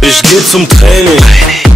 Ich geh zum Training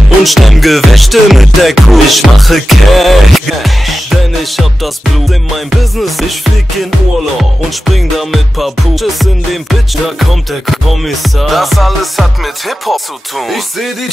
und stemm Gewächte mit der Crew. Ich mache Cash, denn ich hab das Blut in meinem Business. Ich flieg in Urlaub und spring da mit paar Pooches in dem Bitch. Da kommt der Kommissar. Das alles hat mit Hip-Hop zu tun. Ich seh die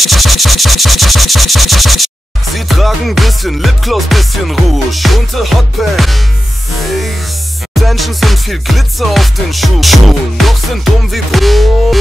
Sie tragen bisschen Lipgloss, bisschen Rouge, bunte Hotpants. Extensions und viel Glitzer auf den Schuhen. Doch sind dumm wie Brot.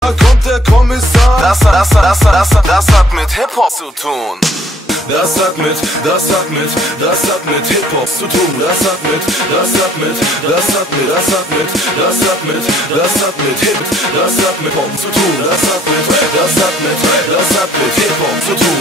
Da kommt der Kommissar. Das, das, das, das, das hat mit Hip-Hop zu tun. Das hat mit, das hat mit, das hat mit Hip-Hop zu tun. Das hat mit, das hat mit, das hat mit, das hat mit, das hat mit, das hat mit Hip, das hat mit Hop zu tun. Das hat mit, das hat mit, das hat mit Hip-Hop zu tun.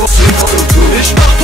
Mit Hip-Hop zu tun. Ich mach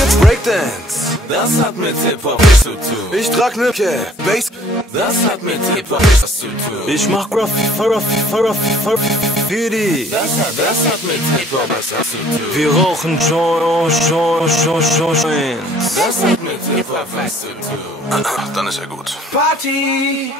jetzt Breakdance. Das hat mit Hip-Hop nichts zu tun. Ich trag ne Cap, Bass. Das hat mit Hip-Hop nichts zu tun. Ich mach Graffiti, Graffiti, Graffiti, Graffiti. Das hat, das hat mit Hip-Hop was zu tun. Wir rauchen Joint, Joint, Joint, Joint. Das hat mit Hip-Hop was zu tun. Dann ist ja gut. Party!